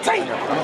hasta ahí.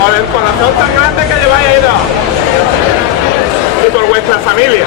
Por el corazón tan grande que lleváis ahí. Y por vuestra familia.